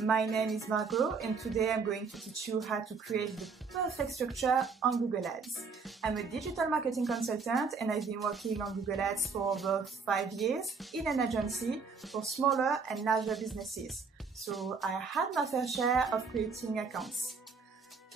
My name is Margot and today I'm going to teach you how to create the perfect structure on Google Ads. I'm a digital marketing consultant and I've been working on Google Ads for over five years in an agency for smaller and larger businesses. So I had my fair share of creating accounts.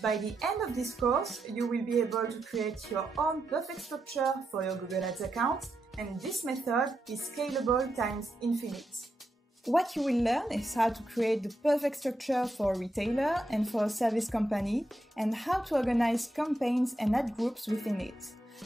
By the end of this course, you will be able to create your own perfect structure for your Google Ads account and this method is scalable times infinite. What you will learn is how to create the perfect structure for a retailer and for a service company, and how to organize campaigns and ad groups within it.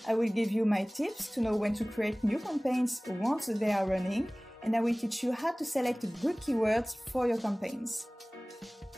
I will give you my tips to know when to create new campaigns once they are running, and I will teach you how to select good keywords for your campaigns.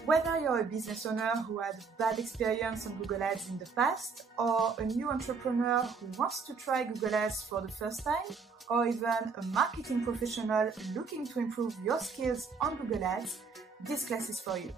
Whether you're a business owner who had bad experience on Google Ads in the past, or a new entrepreneur who wants to try Google Ads for the first time, or even a marketing professional looking to improve your skills on Google Ads, this class is for you.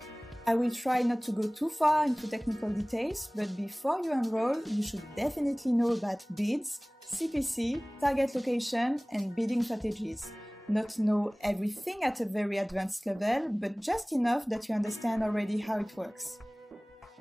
I will try not to go too far into technical details, but before you enroll, you should definitely know about bids, CPC, target location, and bidding strategies. Not know everything at a very advanced level, but just enough that you understand already how it works.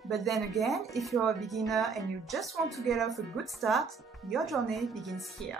But then again, if you're a beginner and you just want to get off a good start, your journey begins here.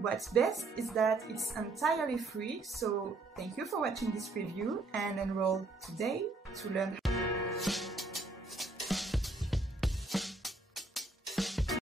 What's best is that it's entirely free, so thank you for watching this review and enroll today to learn